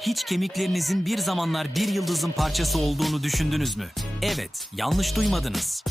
Hiç kemiklerinizin bir zamanlar bir yıldızın parçası olduğunu düşündünüz mü? Evet, yanlış duymadınız.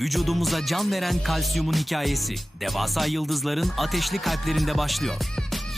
Vücudumuza can veren kalsiyumun hikayesi, devasa yıldızların ateşli kalplerinde başlıyor.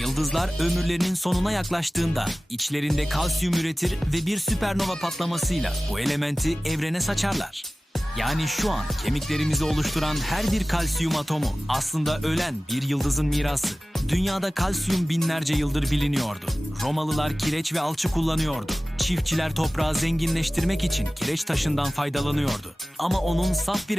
Yıldızlar ömürlerinin sonuna yaklaştığında içlerinde kalsiyum üretir ve bir süpernova patlamasıyla bu elementi evrene saçarlar. Yani şu an kemiklerimizi oluşturan her bir kalsiyum atomu aslında ölen bir yıldızın mirası. Dünyada kalsiyum binlerce yıldır biliniyordu. Romalılar kireç ve alçı kullanıyordu. Çiftçiler toprağı zenginleştirmek için kireç taşından faydalanıyordu. Ama onun saf bir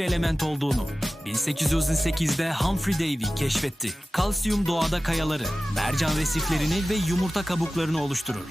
element olduğunu 1838'de Humphrey Davy keşfetti. Kalsiyum doğada kayaları, mercan resiflerini ve yumurta kabuklarını oluşturur.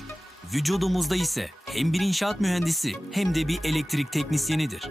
Vücudumuzda ise hem bir inşaat mühendisi hem de bir elektrik teknisyenidir.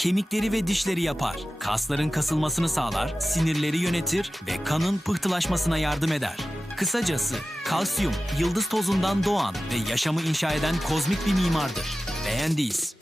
Kemikleri ve dişleri yapar, kasların kasılmasını sağlar, sinirleri yönetir ve kanın pıhtılaşmasına yardım eder. Kısacası kalsiyum yıldız tozundan doğan ve yaşamı inşa eden kozmik bir mimardır. Beğendiyiz.